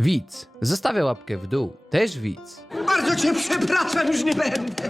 Widz. Zostawia łapkę w dół. Też widz. Bardzo cię przepraszam, już nie będę.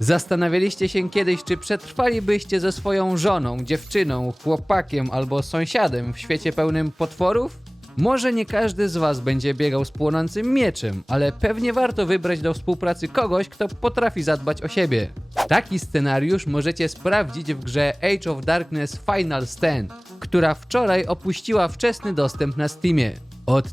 Zastanawialiście się kiedyś, czy przetrwalibyście ze swoją żoną, dziewczyną, chłopakiem albo sąsiadem w świecie pełnym potworów? Może nie każdy z was będzie biegał z płonącym mieczem, ale pewnie warto wybrać do współpracy kogoś, kto potrafi zadbać o siebie. Taki scenariusz możecie sprawdzić w grze Age of Darkness Final Stand, która wczoraj opuściła wczesny dostęp na Steamie. Od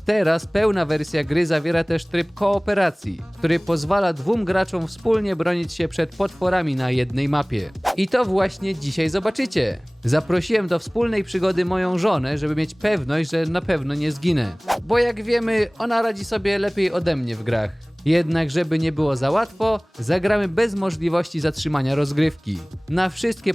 teraz pełna wersja gry zawiera też tryb kooperacji, który pozwala dwóm graczom wspólnie bronić się przed potworami na jednej mapie. I to właśnie dzisiaj zobaczycie. Zaprosiłem do wspólnej przygody moją żonę, żeby mieć pewność, że na pewno nie zginę. Bo jak wiemy, ona radzi sobie lepiej ode mnie w grach. Jednak, żeby nie było za łatwo, zagramy bez możliwości zatrzymania rozgrywki. Na wszystkie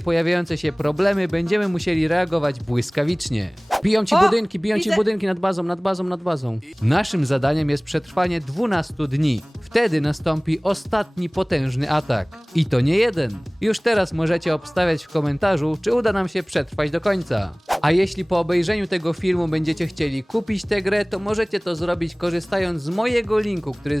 pojawiające się problemy będziemy musieli reagować błyskawicznie. Biją ci O, budynki, biją ci widzę. budynki nad bazą, nad bazą, nad bazą. Naszym zadaniem jest przetrwanie 12 dni. Wtedy nastąpi ostatni potężny atak. I to nie jeden. Już teraz możecie obstawiać w komentarzu, czy uda nam się przetrwać do końca. A jeśli po obejrzeniu tego filmu będziecie chcieli kupić tę grę, to możecie to zrobić korzystając z mojego linku, który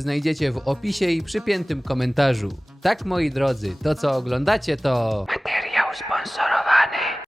znajdziecie w opisie i przypiętym komentarzu. Tak moi drodzy, to co oglądacie to... Materiał sponsorowany.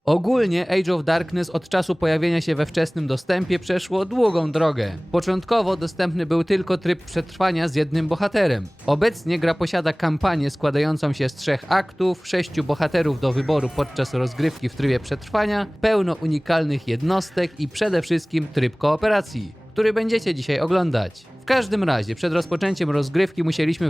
Ogólnie Age of Darkness od czasu pojawienia się we wczesnym dostępie przeszło długą drogę. Początkowo dostępny był tylko tryb przetrwania z jednym bohaterem. Obecnie gra posiada kampanię składającą się z trzech aktów, sześciu bohaterów do wyboru podczas rozgrywki w trybie przetrwania, pełno unikalnych jednostek i przede wszystkim tryb kooperacji, który będziecie dzisiaj oglądać. W każdym razie, przed rozpoczęciem rozgrywki musieliśmy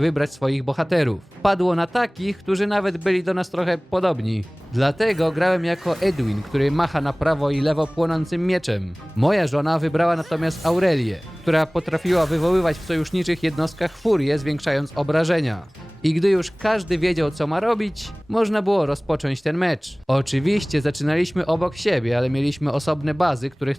wybrać swoich bohaterów. Padło na takich, którzy nawet byli do nas trochę podobni. Dlatego grałem jako Edwin, który macha na prawo i lewo płonącym mieczem. Moja żona wybrała natomiast Aurelię, która potrafiła wywoływać w sojuszniczych jednostkach furię, zwiększając obrażenia. I gdy już każdy wiedział, co ma robić, można było rozpocząć ten mecz. Oczywiście zaczynaliśmy obok siebie, ale mieliśmy osobne bazy, których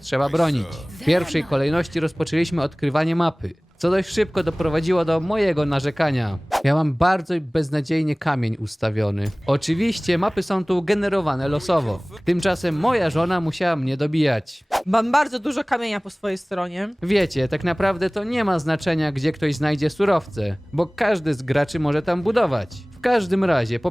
trzeba bronić. W pierwszej kolejności rozpoczęliśmy odkrywanie mapy, co dość szybko doprowadziło do mojego narzekania. Ja mam bardzo beznadziejnie kamień ustawiony. Oczywiście mapy są tu generowane losowo. Tymczasem moja żona musiała mnie dobijać. Mam bardzo dużo kamienia po swojej stronie. Wiecie, tak naprawdę to nie ma znaczenia, gdzie ktoś znajdzie surowce, bo każdy z graczy może tam budować. Każdym razie, po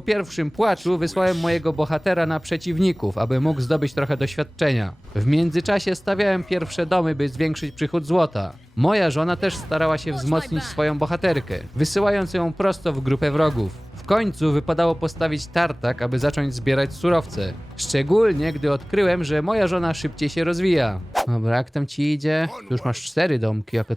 pierwszym płaczu wysłałem mojego bohatera na przeciwników, aby mógł zdobyć trochę doświadczenia. W międzyczasie stawiałem pierwsze domy, by zwiększyć przychód złota. Moja żona też starała się wzmocnić swoją bohaterkę, wysyłając ją prosto w grupę wrogów. W końcu wypadało postawić tartak, aby zacząć zbierać surowce. Szczególnie, gdy odkryłem, że moja żona szybciej się rozwija. Dobra, jak tam ci idzie? Tu Już masz cztery domki, jaka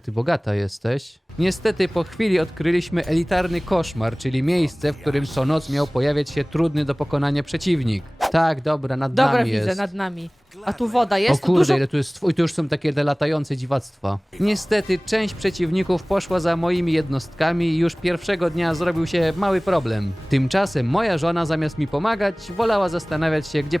ty bogata jesteś. Niestety po chwili odkryliśmy elitarny koszmar, czyli miejsce, w którym co noc miał pojawiać się trudny do pokonania przeciwnik. Tak, dobra, nad Dobra, nami widzę, jest. nad nami. A tu woda O jest, tu kurde, dużo... ile tu jest twój, tu już są takie te latające dziwactwa. Niestety, część przeciwników poszła za moimi jednostkami i już pierwszego dnia zrobił się mały problem. Tymczasem moja żona zamiast mi pomagać, wolała zastanawiać się, gdzie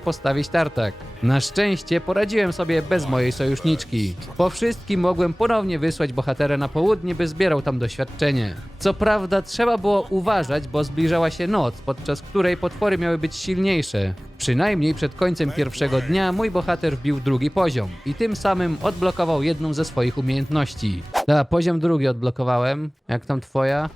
postawić tartak. Na szczęście poradziłem sobie bez mojej sojuszniczki. Po wszystkim mogłem ponownie wysłać bohatera na południe, by zbierał tam doświadczenie. Co prawda, trzeba było uważać, bo zbliżała się noc, podczas której potwory miały być silniejsze. Przynajmniej przed końcem pierwszego dnia mój bohater wbił drugi poziom i tym samym odblokował jedną ze swoich umiejętności. Da, poziom drugi odblokowałem. Jak tam twoja?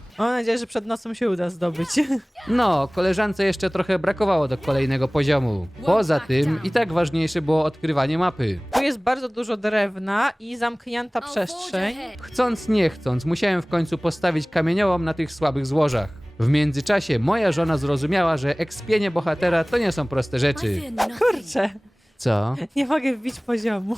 Mam nadzieję, że przed nocą się uda zdobyć. No, koleżance jeszcze trochę brakowało do kolejnego poziomu. Poza tym i tak ważniejsze było odkrywanie mapy. Tu jest bardzo dużo drewna i zamknięta przestrzeń. Chcąc nie chcąc, musiałem w końcu postawić kamieniołom na tych słabych złożach. W międzyczasie moja żona zrozumiała, że ekspienie bohatera to nie są proste rzeczy. Kurczę, Co? nie mogę wbić poziomu.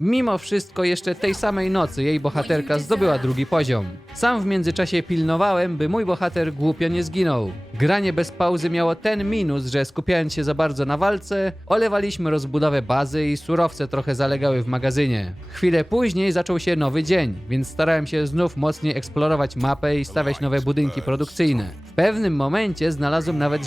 Mimo wszystko jeszcze tej samej nocy jej bohaterka zdobyła drugi poziom. Sam w międzyczasie pilnowałem, by mój bohater głupio nie zginął. Granie bez pauzy miało ten minus, że skupiając się za bardzo na walce, olewaliśmy rozbudowę bazy i surowce trochę zalegały w magazynie. Chwilę później zaczął się nowy dzień, więc starałem się znów mocniej eksplorować mapę i stawiać nowe budynki produkcyjne. W pewnym momencie znalazłem nawet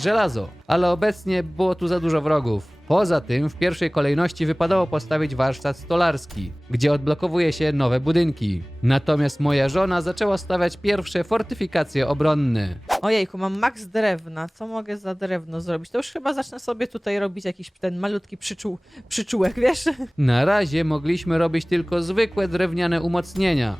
żelazo, ale obecnie było tu za dużo wrogów. Poza tym w pierwszej kolejności wypadało postawić warsztat stolarski, gdzie odblokowuje się nowe budynki. Natomiast moja żona zaczęła stawiać pierwsze fortyfikacje obronne. Ojejku, mam max drewna. Co mogę za drewno zrobić? To już chyba zacznę sobie tutaj robić jakiś ten malutki przyczół, przyczółek, wiesz? Na razie mogliśmy robić tylko zwykłe drewniane umocnienia,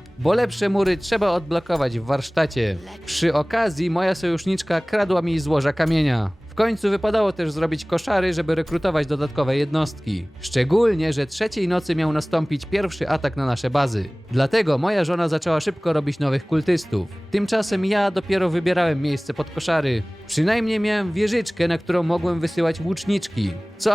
bo lepsze mury trzeba odblokować w warsztacie. Przy okazji moja sojuszniczka kradła mi złoża kamienia. W końcu wypadało też zrobić koszary, żeby rekrutować dodatkowe jednostki. Szczególnie, że trzeciej nocy miał nastąpić pierwszy atak na nasze bazy. Dlatego moja żona zaczęła szybko robić nowych kultystów. Tymczasem ja dopiero wybierałem miejsce pod koszary. Przynajmniej miałem wieżyczkę, na którą mogłem wysyłać łuczniczki. Co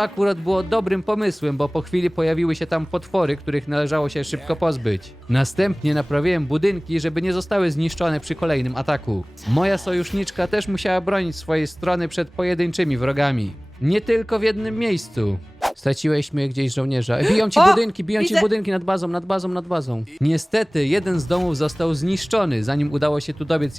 akurat było dobrym pomysłem, bo po chwili pojawiły się tam potwory, których należało się szybko pozbyć. Następnie naprawiłem budynki, żeby nie zostały zniszczone przy kolejnym ataku. Moja sojuszniczka też musiała bronić swojej strony przed pojedynczymi wrogami. Nie tylko w jednym miejscu. Straciłyśmy gdzieś żołnierza. Biją ci O! budynki, biją ci Widzę! budynki nad bazą, nad bazą, nad bazą. Niestety, jeden z domów został zniszczony, zanim udało się tu dobiec z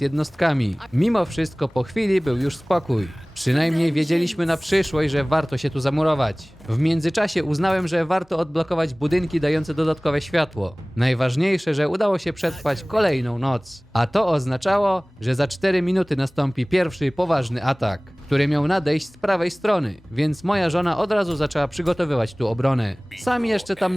jednostkami. Mimo wszystko, po chwili był już spokój. Przynajmniej wiedzieliśmy na przyszłość, że warto się tu zamurować. W międzyczasie uznałem, że warto odblokować budynki dające dodatkowe światło. Najważniejsze, że udało się przetrwać kolejną noc. A to oznaczało, że za 4 minuty nastąpi pierwszy poważny atak który miał nadejść z prawej strony, więc moja żona od razu zaczęła przygotowywać tu obronę. Sam jeszcze tam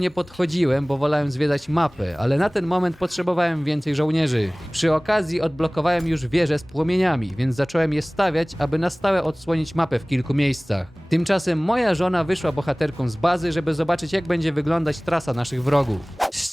nie podchodziłem, bo wolałem zwiedzać mapę, ale na ten moment potrzebowałem więcej żołnierzy. Przy okazji odblokowałem już wieże z płomieniami, więc zacząłem je stawiać, aby na stałe odsłonić mapę w kilku miejscach. Tymczasem moja żona wyszła bohaterką z bazy, żeby zobaczyć jak będzie wyglądać trasa naszych wrogów.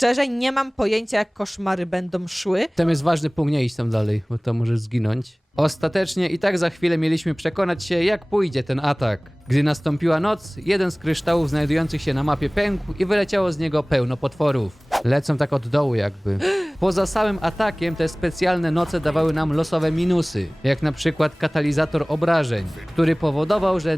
Szczerze, nie mam pojęcia, jak koszmary będą szły. Tam jest ważny punkt, nie iść tam dalej, bo to możesz zginąć. Ostatecznie i tak za chwilę mieliśmy przekonać się, jak pójdzie ten atak. Gdy nastąpiła noc, jeden z kryształów znajdujących się na mapie pękł i wyleciało z niego pełno potworów. Lecą tak od dołu jakby. Poza samym atakiem te specjalne noce dawały nam losowe minusy, jak na przykład katalizator obrażeń, który powodował, że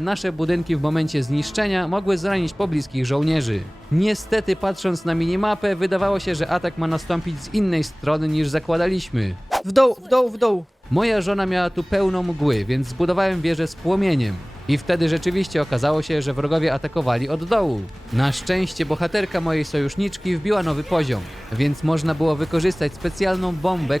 nasze budynki w momencie zniszczenia mogły zranić pobliskich żołnierzy. Niestety patrząc na minimapę wydawało się, że atak ma nastąpić z innej strony niż zakładaliśmy. W dół, w dół, w dół. Moja żona miała tu pełno mgły, więc zbudowałem wieżę z płomieniem. I wtedy rzeczywiście okazało się, że wrogowie atakowali od dołu. Na szczęście bohaterka mojej sojuszniczki wbiła nowy poziom, więc można było wykorzystać specjalną bombę,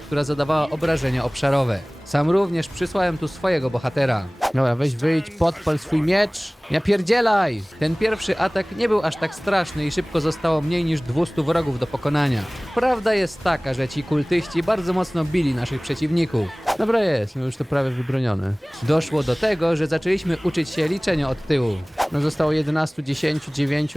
która zadawała obrażenia obszarowe. Sam również przysłałem tu swojego bohatera. Dobra, weź wyjdź, podpal swój miecz. Ja pierdzielaj! Ten pierwszy atak nie był aż tak straszny i szybko zostało mniej niż 200 wrogów do pokonania. Prawda jest taka, że ci kultyści bardzo mocno bili naszych przeciwników. Dobra jest, no już to prawie wybronione. Doszło do tego, że zaczęliśmy uczyć się liczenia od tyłu. No zostało 11, 10, 9,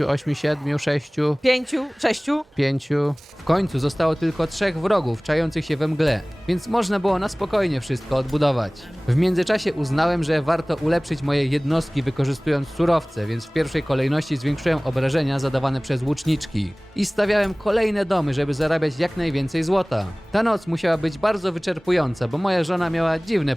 8, 7, 6, Pięciu, sześciu. 5. W końcu zostało tylko trzech wrogów czających się we mgle, więc można było na spokojnie wszystko odbudować. W międzyczasie uznałem, że warto ulepszyć moje jednostki wykorzystując surowce, więc w pierwszej kolejności zwiększyłem obrażenia zadawane przez łuczniczki i stawiałem kolejne domy, żeby zarabiać jak najwięcej złota. Ta noc musiała być bardzo wyczerpująca, bo moja żona miała dziwne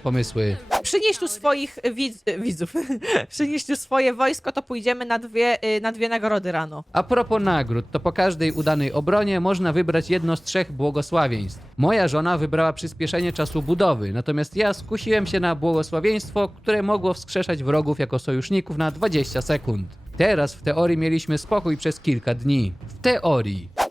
pomysły. Przynieś tu swoich widz, widzów. Przynieś tu swoje wojsko, to pójdziemy na dwie, y, na dwie nagrody rano. A propos nagród, to po każdej udanej obronie można wybrać jedno z trzech błogosławieństw. Moja żona wybrała przyspieszenie czasu budowy, natomiast ja skusiłem się na błogosławieństwo, które mogło wskrzeszać wrogów jako sojuszników na 20 sekund. Teraz w teorii mieliśmy spokój przez kilka dni. W teorii.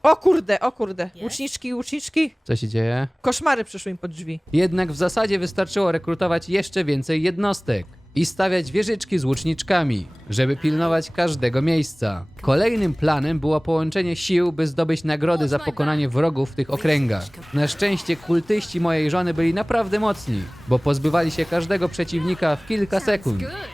O kurde, o kurde. Łuczniczki, łuczniczki. Co się dzieje? Koszmary przyszły im pod drzwi. Jednak w zasadzie wystarczyło rekrutować jeszcze więcej jednostek i stawiać wieżyczki z łuczniczkami, żeby pilnować każdego miejsca. Kolejnym planem było połączenie sił, by zdobyć nagrody za pokonanie wrogów w tych okręgach. Na szczęście kultyści mojej żony byli naprawdę mocni, bo pozbywali się każdego przeciwnika w kilka sekund.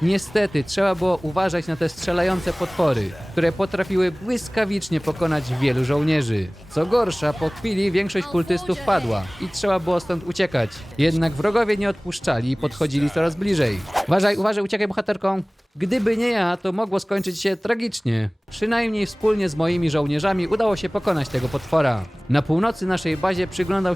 Niestety trzeba było uważać na te strzelające potwory, które potrafiły błyskawicznie pokonać wielu żołnierzy. Co gorsza, po chwili większość kultystów padła i trzeba było stąd uciekać. Jednak wrogowie nie odpuszczali i podchodzili coraz bliżej. Uważaj, uważaj, uciekaj bohaterką! Gdyby nie ja, to mogło skończyć się tragicznie. Przynajmniej wspólnie z moimi żołnierzami udało się pokonać tego potwora. Na północy naszej bazie przyglądał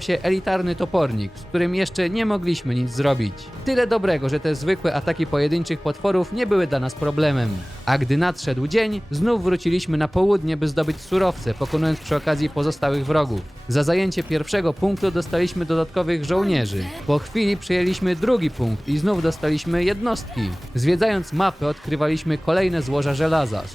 się elitarny topornik, z którym jeszcze nie mogliśmy nic zrobić. Tyle dobrego, że te zwykłe ataki pojedynczych potworów nie były dla nas problemem. A gdy nadszedł dzień, znów wróciliśmy na południe, by zdobyć surowce, pokonując przy okazji pozostałych wrogów. Za zajęcie pierwszego punktu dostaliśmy dodatkowych żołnierzy. Po chwili przejęliśmy drugi punkt i znów dostaliśmy jednostki. Zwiedzając mapę odkrywaliśmy kolejne złoża żelaza, z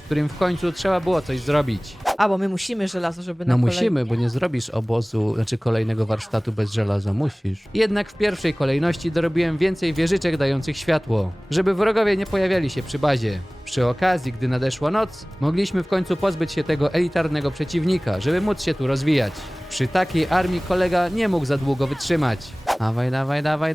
którym w końcu trzeba było coś zrobić. A, bo my musimy żelazo, żeby na No kolej- musimy, bo nie zrobisz obozu, znaczy kolejnego warsztatu bez żelaza, musisz. Jednak w pierwszej kolejności dorobiłem więcej wieżyczek dających światło, żeby wrogowie nie pojawiali się przy bazie. Przy okazji, gdy nadeszła noc, mogliśmy w końcu pozbyć się tego elitarnego przeciwnika, żeby móc się tu rozwijać. Przy takiej armii kolega nie mógł za długo wytrzymać. Dawaj, dawaj, dawaj,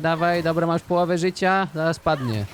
dawaj, dobra, masz połowę życia, zaraz padnie.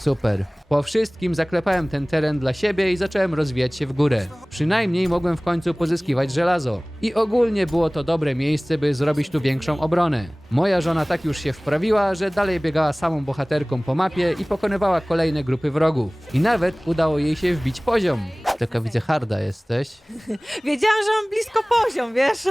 Super. Po wszystkim zaklepałem ten teren dla siebie i zacząłem rozwijać się w górę. Przynajmniej mogłem w końcu pozyskiwać żelazo. I ogólnie było to dobre miejsce, by zrobić tu większą obronę. Moja żona tak już się wprawiła, że dalej biegała samą bohaterką po mapie i pokonywała kolejne grupy wrogów. I nawet udało jej się wbić poziom. Taka widzę harda jesteś. Wiedziałam, że mam blisko poziom, wiesz?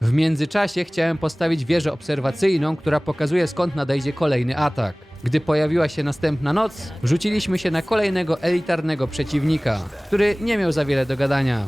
W międzyczasie chciałem postawić wieżę obserwacyjną, która pokazuje skąd nadejdzie kolejny atak. Gdy pojawiła się następna noc, rzuciliśmy się na kolejnego elitarnego przeciwnika, który nie miał za wiele do gadania.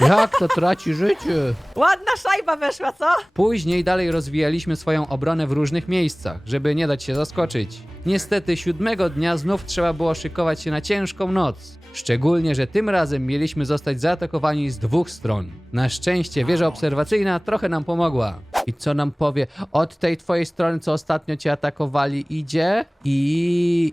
Jak to traci życie? Ładna szajba weszła, co? Później dalej rozwijaliśmy swoją obronę w różnych miejscach, żeby nie dać się zaskoczyć. Niestety siódmego dnia znów trzeba było szykować się na ciężką noc. Szczególnie, że tym razem mieliśmy zostać zaatakowani z dwóch stron. Na szczęście wieża obserwacyjna trochę nam pomogła. I co nam powie? Od tej twojej strony, co ostatnio cię atakowali, idzie i,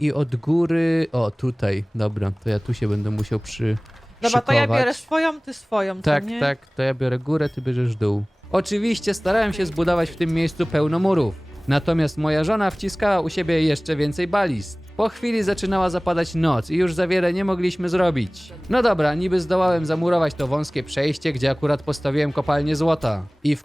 i od góry... O, tutaj. Dobra, to ja tu się będę musiał przy... Dobra, to ja biorę swoją, ty swoją, co Tak, nie? tak, to ja biorę górę, ty bierzesz dół. Oczywiście starałem się zbudować w tym miejscu pełno murów. Natomiast moja żona wciskała u siebie jeszcze więcej balist. Po chwili zaczynała zapadać noc i już za wiele nie mogliśmy zrobić. No dobra, niby zdołałem zamurować to wąskie przejście, gdzie akurat postawiłem kopalnię złota. I w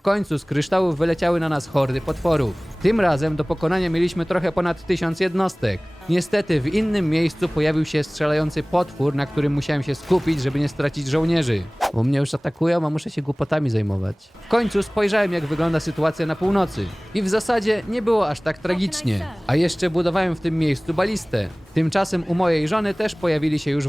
końcu z kryształów wyleciały na nas hordy potworów. Tym razem do pokonania mieliśmy trochę ponad tysiąc jednostek. Niestety w innym miejscu pojawił się strzelający potwór, na którym musiałem się skupić, żeby nie stracić żołnierzy. Bo mnie już atakują, a muszę się głupotami zajmować. W końcu spojrzałem, jak wygląda sytuacja na północy. I w zasadzie nie było aż tak tragicznie. A jeszcze budowałem w tym miejscu balistę. Tymczasem u mojej żony też pojawili się już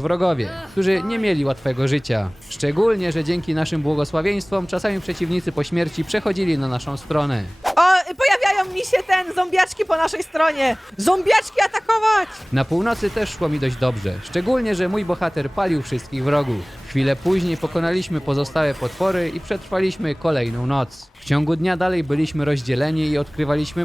wrogowie, którzy nie mieli łatwego życia. Szczególnie, że dzięki naszym błogosławieństwom czasami przeciwnicy po śmierci przechodzili na naszą stronę. O, pojawiają mi się ten, zombiaczki po naszej stronie! Zombiaczki atakować! Na północy też szło mi dość dobrze, szczególnie, że mój bohater palił wszystkich wrogów. Chwilę później pokonaliśmy pozostałe potwory i przetrwaliśmy kolejną noc. W ciągu dnia dalej byliśmy rozdzieleni i odkrywaliśmy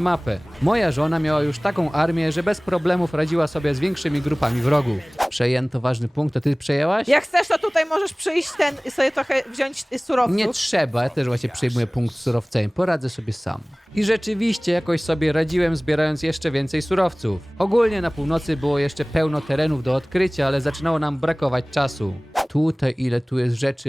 mapę. Moja żona miała już taką armię, że bez problemów radziła sobie z większymi grupami wrogów. Przejęto ważny punkt, to ty przejęłaś? Jak chcesz, to tutaj możesz przyjść ten i sobie trochę wziąć y, surowców. Nie trzeba, ja też właśnie przejmuję punkt surowcem, poradzę sobie sam. I rzeczywiście jakoś sobie radziłem zbierając jeszcze więcej surowców. Ogólnie na północy było jeszcze pełno terenów do odkrycia, ale zaczynało nam brakować czasu. Tutaj ile tu jest rzeczy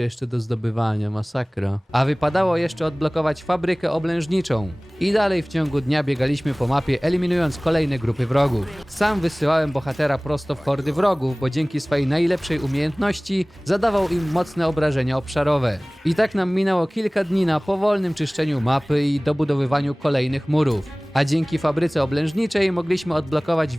jeszcze do zdobywania, masakra. A wypadało jeszcze odblokować fabrykę oblężniczą. I dalej w ciągu dnia biegaliśmy po mapie, eliminując kolejne grupy wrogów. Sam wysyłałem bohatera prosto w hordy wrogów, bo dzięki swojej najlepszej umiejętności zadawał im mocne obrażenia obszarowe. I tak nam minęło kilka dni na powolnym czyszczeniu mapy i dobudowywaniu kolejnych murów. A dzięki fabryce oblężniczej mogliśmy odblokować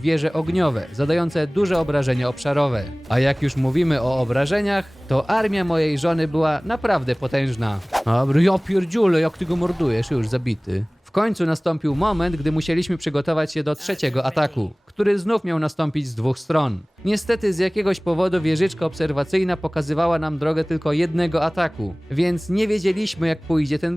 wieże ogniowe, zadające duże obrażenia obszarowe. A jak już mówimy o obrażeniach, to armia mojej żony była naprawdę potężna. Dobra, ja pierdziule, jak ty go mordujesz, już zabity. W końcu nastąpił moment, gdy musieliśmy przygotować się do trzeciego ataku, który znów miał nastąpić z dwóch stron. Niestety z jakiegoś powodu wieżyczka obserwacyjna pokazywała nam drogę tylko jednego ataku, więc nie wiedzieliśmy jak pójdzie ten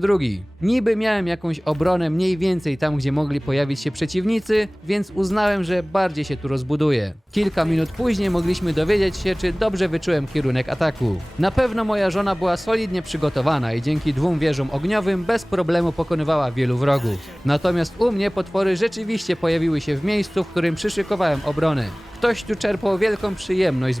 drugi. Niby miałem jakąś obronę mniej więcej tam, gdzie mogli pojawić się przeciwnicy, więc uznałem, że bardziej się tu rozbuduję. Kilka minut później mogliśmy dowiedzieć się, czy dobrze wyczułem kierunek ataku. Na pewno moja żona była solidnie przygotowana i dzięki dwóm wieżom ogniowym bez problemu pokonywała wielu wrogów. Natomiast u mnie potwory rzeczywiście pojawiły się w miejscu, w którym przyszykowałem obronę. Ktoś tu czerpał wielką przyjemność z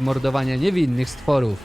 mordowania niewinnych stworów.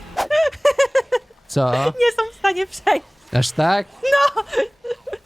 Co? Nie są w stanie przejść. Aż tak? No!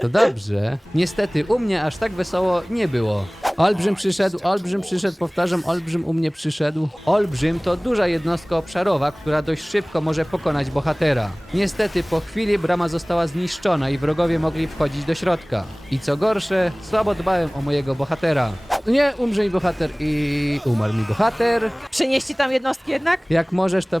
To dobrze. Niestety u mnie aż tak wesoło nie było. Olbrzym przyszedł, olbrzym przyszedł, powtarzam, olbrzym u mnie przyszedł. Olbrzym to duża jednostka obszarowa, która dość szybko może pokonać bohatera. Niestety po chwili brama została zniszczona i wrogowie mogli wchodzić do środka. I co gorsze, słabo dbałem o mojego bohatera. Nie, umrze mi bohater i umarł mi bohater. Przynieść ci tam jednostki jednak? Jak możesz, to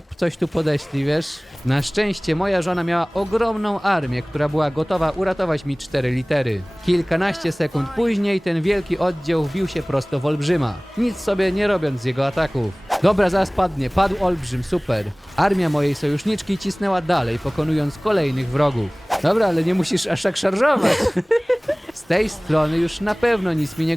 coś tu podeślij, wiesz? Na szczęście moja żona miała ogromną armię, która była gotowa uratować mi cztery litery. Kilkanaście sekund później ten wielki oddział wbił się prosto w olbrzyma, nic sobie nie robiąc z jego ataków. Dobra, zaraz padnie. Padł olbrzym, super. Armia mojej sojuszniczki cisnęła dalej, pokonując kolejnych wrogów. Dobra, ale nie musisz aż tak szarżować. Tej strony już na pewno nic mi nie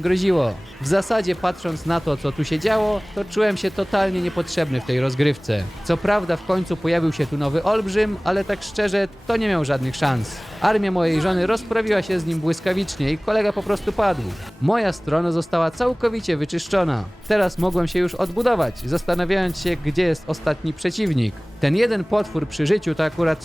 groziło. W zasadzie patrząc na to, co tu się działo, to czułem się totalnie niepotrzebny w tej rozgrywce. Co prawda w końcu pojawił się tu nowy olbrzym, ale tak szczerze to nie miał żadnych szans. Armia mojej żony rozprawiła się z nim błyskawicznie i kolega po prostu padł. Moja strona została całkowicie wyczyszczona. Teraz mogłem się już odbudować, zastanawiając się, gdzie jest ostatni przeciwnik. Ten jeden potwór przy życiu to akurat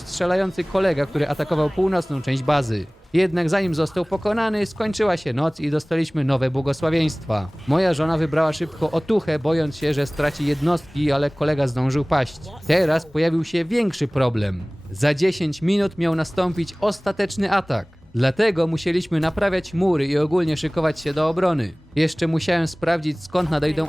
strzelający kolega, który atakował północną część bazy. Jednak zanim został pokonany, skończyła się noc i dostaliśmy nowe błogosławieństwa. Moja żona wybrała szybko otuchę, bojąc się, że straci jednostki, ale kolega zdążył paść. Teraz pojawił się większy problem. Za 10 minut miał nastąpić ostateczny atak. Dlatego musieliśmy naprawiać mury i ogólnie szykować się do obrony. Jeszcze musiałem sprawdzić skąd nadejdą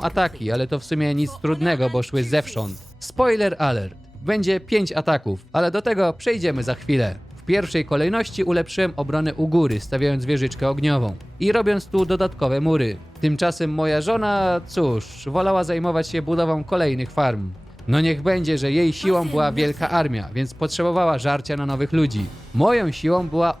ataki, ale to w sumie nic trudnego, bo szły zewsząd. Spoiler alert. Będzie 5 ataków, ale do tego przejdziemy za chwilę. Pierwszej kolejności ulepszyłem obronę u góry, stawiając wieżyczkę ogniową i robiąc tu dodatkowe mury. Tymczasem moja żona, cóż, wolała zajmować się budową kolejnych farm. No niech będzie, że jej siłą była wielka armia, więc potrzebowała żarcia na nowych ludzi. Moją siłą była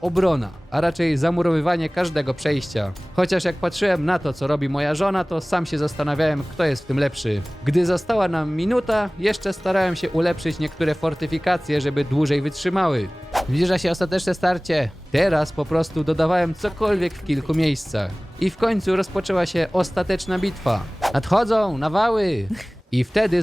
obrona, a raczej zamurowywanie każdego przejścia. Chociaż jak patrzyłem na to, co robi moja żona, to sam się zastanawiałem, kto jest w tym lepszy. Gdy została nam minuta, jeszcze starałem się ulepszyć niektóre fortyfikacje, żeby dłużej wytrzymały. Zbliża się ostateczne starcie. Teraz po prostu dodawałem cokolwiek w kilku miejscach. I w końcu rozpoczęła się ostateczna bitwa. Nadchodzą nawały! I wtedy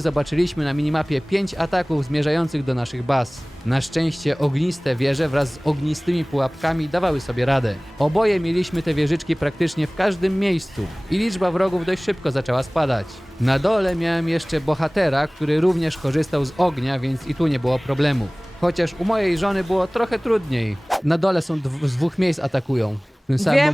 zobaczyliśmy na minimapie 5 ataków zmierzających do naszych baz. Na szczęście ogniste wieże wraz z ognistymi pułapkami dawały sobie radę. Oboje mieliśmy te wieżyczki praktycznie w każdym miejscu i liczba wrogów dość szybko zaczęła spadać. Na dole miałem jeszcze bohatera, który również korzystał z ognia, więc i tu nie było problemów. Chociaż u mojej żony było trochę trudniej. Na dole są dw- z dwóch miejsc atakują. W tym samym Wiem.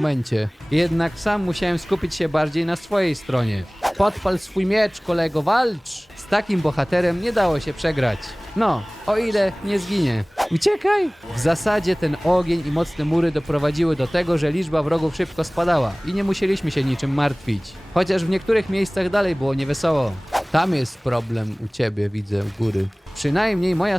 momencie. Jednak sam musiałem skupić się bardziej na swojej stronie. Podpal swój miecz, kolego, walcz! Z takim bohaterem nie dało się przegrać. No, o ile nie zginie. Uciekaj! W zasadzie ten ogień i mocne mury doprowadziły do tego, że liczba wrogów szybko spadała i nie musieliśmy się niczym martwić. Chociaż w niektórych miejscach dalej było niewesoło. Tam jest problem u ciebie, widzę, u góry. Przynajmniej moja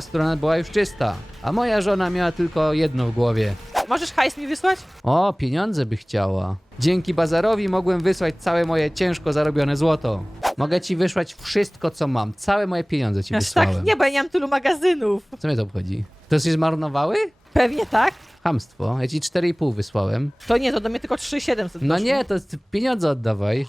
strona była już czysta, a moja żona miała tylko jedno w głowie. Możesz hajs mi wysłać? O, pieniądze by chciała. Dzięki bazarowi mogłem wysłać całe moje ciężko zarobione złoto. Mogę ci wysłać wszystko, co mam. Całe moje pieniądze ci Aż wysłałem. tak, nie, bo ja nie mam tylu magazynów. Co mnie to obchodzi? To się zmarnowały? Pewnie tak. Hamstwo. Ja ci 4,5 wysłałem. To nie, to do mnie tylko 3700 No doszło. nie, to jest- pieniądze oddawaj,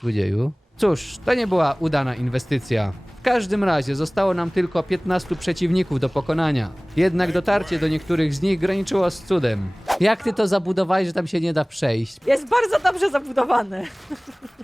złodzieju. Cóż, to nie była udana inwestycja. W każdym razie zostało nam tylko 15 przeciwników do pokonania. Jednak dotarcie do niektórych z nich graniczyło z cudem. Jak ty to zabudowałeś, że tam się nie da przejść? Jest bardzo dobrze zabudowane.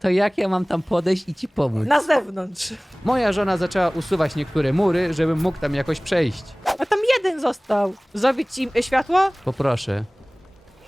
To jak ja mam tam podejść i ci pomóc? Na zewnątrz. Moja żona zaczęła usuwać niektóre mury, żebym mógł tam jakoś przejść. A tam jeden został. Zrobić ci y, światło? Poproszę.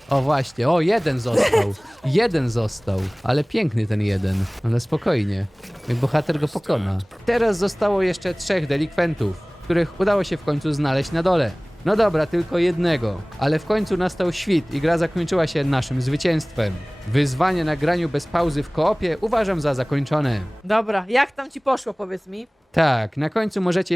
O właśnie, o jeden został. Jeden został. Ale piękny ten jeden. Ale spokojnie. Mój bohater go pokona. Teraz zostało jeszcze trzech delikwentów, których udało się w końcu znaleźć na dole. No dobra, tylko jednego. Ale w końcu nastał świt i gra zakończyła się naszym zwycięstwem. Wyzwanie na graniu bez pauzy w koopie uważam za zakończone. Dobra, jak tam ci poszło, powiedz mi? Tak, na końcu możecie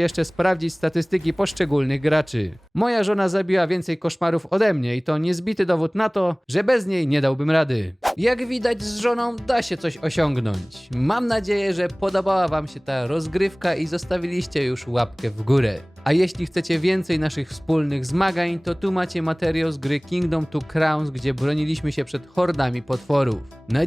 jeszcze sprawdzić statystyki poszczególnych graczy. Moja żona zabiła więcej koszmarów ode mnie i to niezbity dowód na to, że bez niej nie dałbym rady. Jak widać z żoną da się coś osiągnąć. Mam nadzieję, że podobała wam się ta rozgrywka i zostawiliście już łapkę w górę. A jeśli chcecie więcej naszych wspólnych zmagań, to tu macie materiał z gry Kingdom Two Crowns, gdzie broniliśmy się przed hordami potworów. Na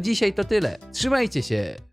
dzisiaj to tyle. Trzymajcie się!